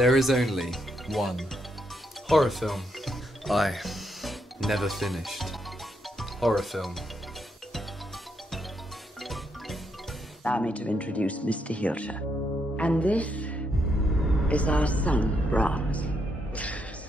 There is only one horror film I never finished. Horror film. Allow me to introduce Mr. Heelshire. And this is our son, Brahms.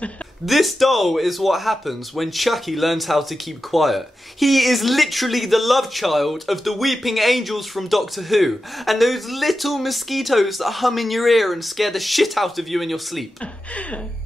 This doll is what happens when Chucky learns how to keep quiet. He is literally the love child of the weeping angels from Doctor Who, and those little mosquitoes that hum in your ear and scare the shit out of you in your sleep.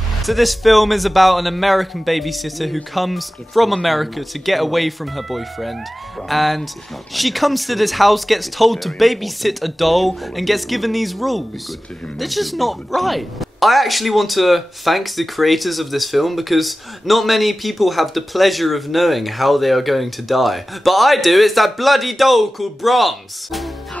So this film is about an American babysitter who comes from America to get away from her boyfriend and she comes to this house, gets told to babysit a doll and gets given these rules. They're just not right. I actually want to thank the creators of this film because not many people have the pleasure of knowing how they are going to die. But I do, it's that bloody doll called Brahms. No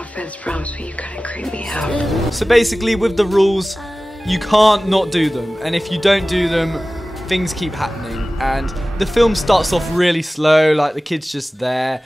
offense, Brahms, but you kind of creep me out. So basically with the rules, you can't not do them. And if you don't do them, things keep happening. And the film starts off really slow, like the kid's just there.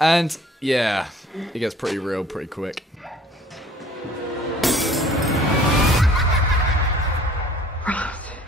And yeah, it gets pretty real pretty quick.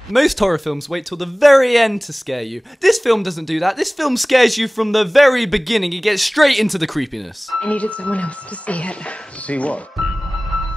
Most horror films wait till the very end to scare you. This film doesn't do that. This film scares you from the very beginning. It gets straight into the creepiness. I needed someone else to see it. See what?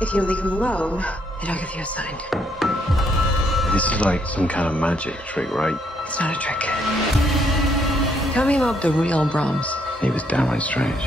If you leave him alone, then I'll give you a sign. This is like some kind of magic trick, right? It's not a trick. Tell me about the real Brahms. He was downright strange.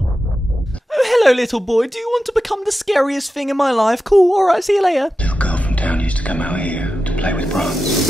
Oh, hello, little boy. Do you want to become the scariest thing in my life? Cool. All right. See you later. Little girl from town used to come out here to play with Brahms.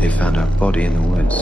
They found her body in the woods.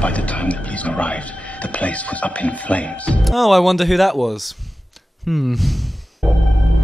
By the time the police arrived, the place was up in flames. Oh, I wonder who that was. Hmm.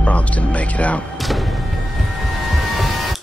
Brahms didn't make it out.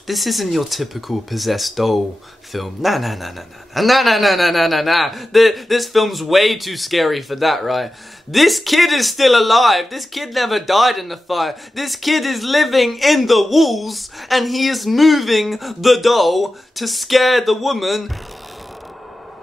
This isn't your typical possessed doll film. Nah, nah, nah, nah, nah, nah, nah, nah, nah, nah, nah, nah. The, this film's way too scary for that, right? This kid is still alive. This kid never died in the fire. This kid is living in the walls, and he is moving the doll to scare the woman.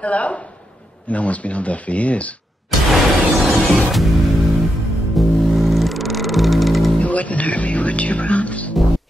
Hello? No one's been up there for years.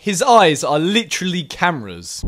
His eyes are literally cameras.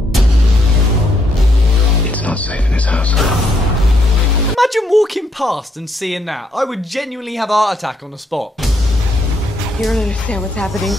It's not safe in his house. Imagine walking past and seeing that. I would genuinely have a heart attack on the spot. You don't understand what's happening.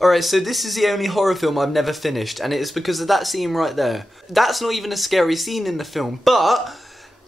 Alright, so this is the only horror film I've never finished, and it is because of that scene right there. That's not even a scary scene in the film, but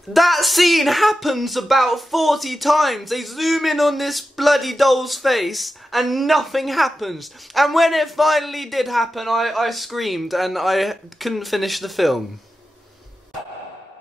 that scene happens about 40 times. They zoom in on this bloody doll's face, and nothing happens. And when it finally did happen, I, I screamed, and I couldn't finish the film.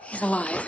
He's alive.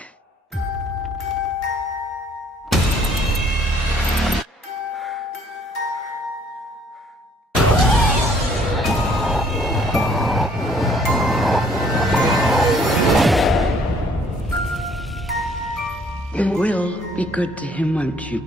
You will be good to him, won't you?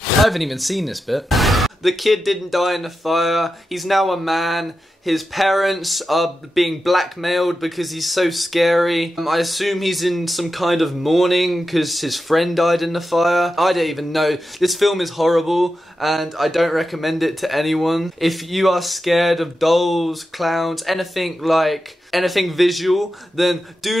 I haven't even seen this bit. The kid didn't die in the fire. He's now a man. His parents are being blackmailed because he's so scary. Um, I assume he's in some kind of mourning because his friend died in the fire. I don't even know. This film is horrible and I don't recommend it to anyone. If you are scared of dolls, clowns, anything like anything visual, then do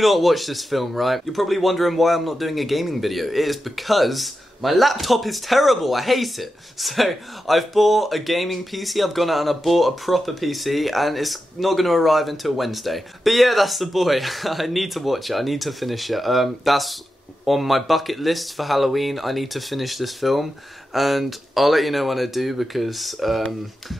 not watch this film, right? You're probably wondering why I'm not doing a gaming video. It is because my laptop is terrible, I hate it. So I've bought a gaming PC, I've gone out and I bought a proper PC and it's not going to arrive until Wednesday. But yeah, that's the boy. I need to watch it, I need to finish it. Um, that's on my bucket list for Halloween. I need to finish this film and I'll let you know when I do because um,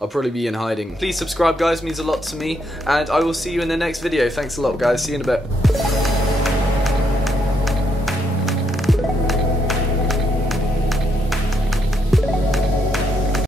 I'll probably be in hiding. Please subscribe guys, means a lot to me and I will see you in the next video. Thanks a lot guys, see you in a bit.